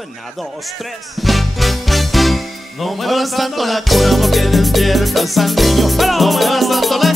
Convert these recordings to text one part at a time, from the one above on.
Una, dos, tres. No muevas tanto la cuna porque despiertas al niño. No muevas tanto la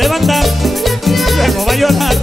levantar, luego va a llorar.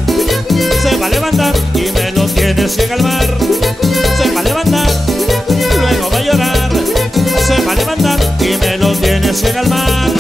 Se va a levantar y me lo tienes que calmar. Se va a levantar, luego va a llorar. Se va a levantar y me lo tienes que calmar.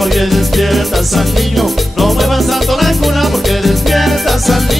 porque despiertas al niño salí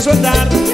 soltar.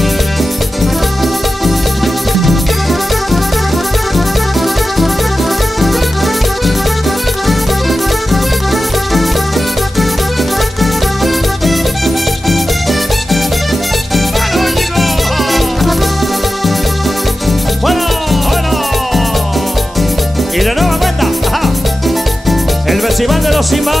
Festival de los Cimales.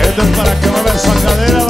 Esto es para que muevan esa cadera.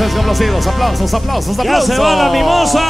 Aplausos, aplausos, aplausos. Ya se va la mimosa.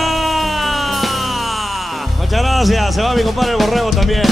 Muchas gracias. Se va mi compadre el Borrego también.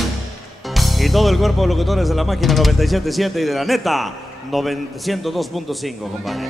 Y todo el cuerpo de locutores de la máquina 97.7 y de la neta 102.5, compadre.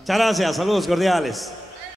Muchas gracias. Saludos cordiales.